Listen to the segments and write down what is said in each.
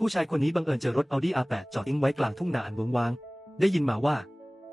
ผู้ชายคนนี้บังเอิญเจอรถ Audi R8 จอดทิ้งไว้กลางทุ่งนาอันเวิงว้าง ได้ยินมาว่า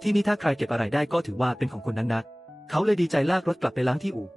ที่นี่ถ้าใครเก็บอะไรได้ก็ถือว่าเป็นของคนนั้นนะเขาเลยดีใจลากรถกลับไปล้างที่อู่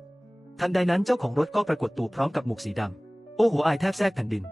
ทันใดนั้นเจ้าของรถก็ปรากฏตัวพร้อมกับหมวกสีดำ โอ้โหอายแทบแทรกแผ่นดิน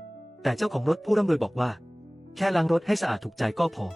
แต่เจ้าของรถผู้ร่ำรวยบอกว่า แค่ล้างรถให้สะอาดถูกใจก็พอ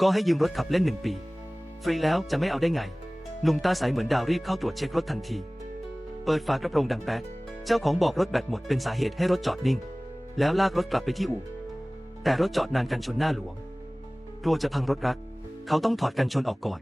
ก็ให้ยืมรถขับเล่นหนึ่งปี ฟรีแล้วจะไม่เอาได้ไง หนุ่มตาใสเหมือนดาวรีบเข้าตรวจเช็ครถทันที เปิดฝากระโปรงดังแป๊ก เจ้าของบอกรถแบตหมดเป็นสาเหตุให้รถจอดนิ่ง แล้วลากรถกลับไปที่อู่ แต่รถจอดนานกันชนหน้าหลวงกลัวจะพังรถรัก เขาต้องถอดกันชนออกก่อน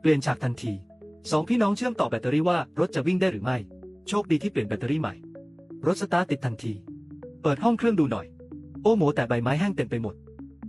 เปลี่ยนฉากทันทีสองพี่น้องเชื่อมต่อแบตเตอรี่ว่ารถจะวิ่งได้หรือไม่ โชคดีที่เปลี่ยนแบตเตอรี่ใหม่ รถสตาร์ทติดทันที เปิดห้องเครื่องดูหน่อย โอ้โหแต่ใบไม้แห้งเต็มไปหมด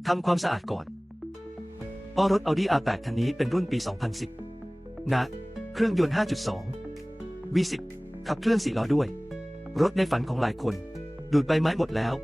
ทำความสะอาดก่อนออรถ Audi R8 คันนี้เป็นรุ่นปี 2010 นะ เครื่องยนต์ 5.2 V10 ขับเคลื่อน4ล้อด้วย รถในฝันของหลายคน ดูดใบไม้หมดแล้ว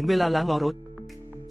ถึงเวลาล้างล้อรถ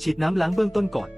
ฉีดน้ำล้างเบื้องต้นก่อน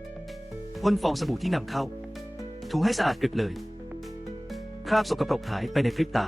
พ่นฟองสบู่ที่นำเข้า ถูให้สะอาดกริบเลย คราบสกปรกหายไปในพริบตา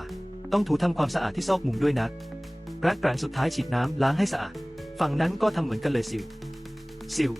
ต้องถูทำความสะอาดที่ซอกมุมด้วยนะรักแกรนสุดท้ายฉีดน้ำล้างให้สะอาด ฝั่งนั้นก็ทำเหมือนกันเลยสิว สิว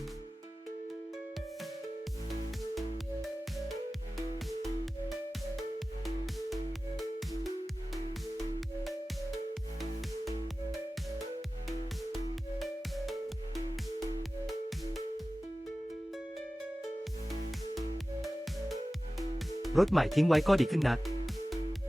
รถใหม่ทิ้งไว้ก็ดีขึ้นนัก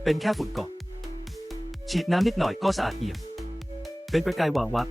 เป็นแค่ฝุ่นเกาะ ฉีดน้ำนิดหน่อยก็สะอาดเอี่ยม เป็นประกายวาววับ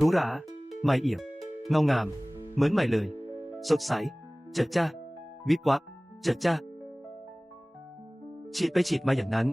รูหราใหม่เอี่ยม เงางาม เหมือนใหม่เลย สดใส เจิดจ้า วิบวับ เจิดจ้า ฉีดไปฉีดมาอย่างนั้น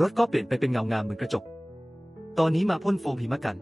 รถก็เปลี่ยนไปเป็นเงางามเหมือนกระจก ตอนนี้มาพ่นโฟมหิมะกัน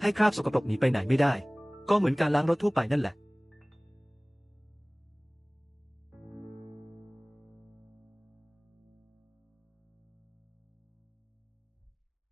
ให้คราบสกปรกหนีไปไหนไม่ได้ ก็เหมือนการล้างรถทั่วไปนั่นแหละ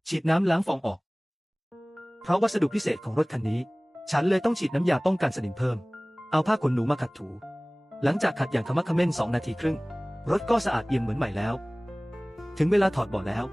ฉีดน้ำล้างฟองออก เพราะวัสดุพิเศษของรถคันนี้ ฉันเลยต้องฉีดน้ำยาป้องกันสนิมเพิ่ม เอาผ้าขนหนูมาขัดถู หลังจากขัดอย่างขมักขม้นสองนาทีครึ่ง รถก็สะอาดเอี่ยมเหมือนใหม่แล้ว ถึงเวลาถอดเบาะแล้ว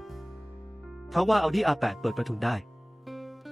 เพราะว่า Audi R8 เปิดประทุนได้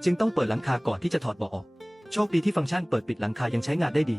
จึงต้องเปิดหลังคาก่อนที่จะถอดเบาะออก โชคดีที่ฟังก์ชันเปิดปิดหลังคายังใช้งานได้ดี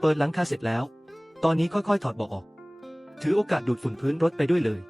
เปิดหลังคาเสร็จแล้ว ตอนนี้ค่อยๆ ถอดเบาะออก ถือโอกาสดูดฝุ่นพื้นรถไปด้วยเลย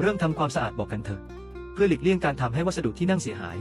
เริ่มทำความสะอาดบอกกันเถอะ เพื่อหลีกเลี่ยงการทำให้วัสดุที่นั่งเสียหาย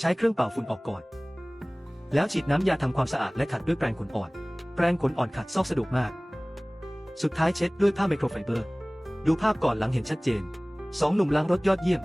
ใช้เครื่องเป่าฝุ่นออกก่อน แล้วฉีดน้ำยาทำความสะอาดและขัดด้วยแปรงขนอ่อน แปรงขนอ่อนขัดซอกสะดวกมาก สุดท้ายเช็ดด้วยผ้าไมโครไฟเบอร์ ดูภาพก่อนหลังเห็นชัดเจนสองหนุ่มล้างรถยอดเยี่ยม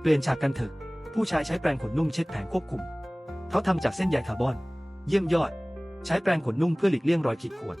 เปลี่ยนฉากกันเถอะ ผู้ชายใช้แปรงขนนุ่มเช็ดแผงควบคุม เขาทำจากเส้นใยคาร์บอน เยี่ยมยอด ใช้แปรงขนนุ่มเพื่อหลีกเลี่ยงรอยขีดข่วน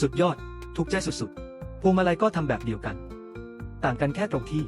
สุดยอด ถูกใจสุดๆพวงมาลัยก็ทำแบบเดียวกัน ต่างกันแค่ตรงที่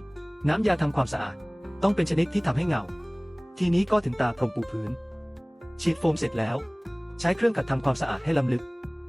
น้ำยาทำความสะอาด ต้องเป็นชนิดที่ทำให้เงา ทีนี้ก็ถึงตาพรมปูพื้น ฉีดโฟมเสร็จแล้ว ใช้เครื่องขัดทำความสะอาดให้ล้ำลึก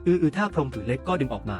อือๆถ้าพรมผืนเล็กก็ดึงออกมา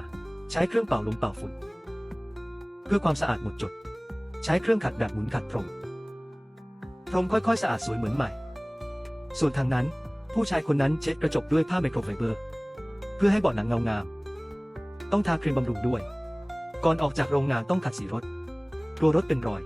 ใช้เครื่องเป่าลมเป่าฝุ่น เพื่อความสะอาดหมดจด ใช้เครื่องขัดแบบหมุนขัดพรม พรมค่อยๆ สะอาดสวยเหมือนใหม่ ส่วนทางนั้น ผู้ชายคนนั้นเช็ดกระจกด้วยผ้าไมโครไฟเบอร์ เพื่อให้เบาะหนังเงางาม ต้องทาครีมบำรุงด้วย ก่อนออกจากโรงงานต้องขัดสีรถกลัวรถเป็นรอย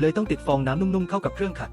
เลยต้องติดฟองน้ำนุ่มๆเข้ากับเครื่องขัด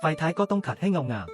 ไฟท้ายก็ต้องขัดให้เงางาม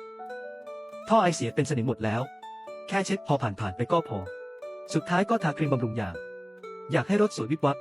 ท่อไอเสียเป็นสนิมหมดแล้ว แค่เช็ดพอผ่านๆไปก็พอ สุดท้ายก็ทาครีมบำรุงยาง อยากให้รถสวยวิบวับ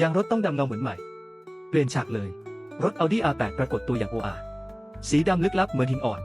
ยางรถต้องดำเงาเหมือนใหม่ เปลี่ยนฉากเลย รถ Audi R8 ปรากฏตัวอย่างโออา สีดำลึกลับเหมือนหินอ่อน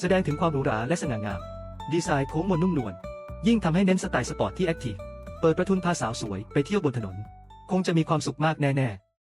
แสดงถึงความหรูหราและสง่างาม ดีไซน์โค้งมนนุ่มนวล ยิ่งทำให้เน้นสไตล์สปอร์ตที่แอคทีฟ เปิดประทุนพาสาวสวยไปเที่ยวบนถนน คงจะมีความสุขมากแน่ ๆ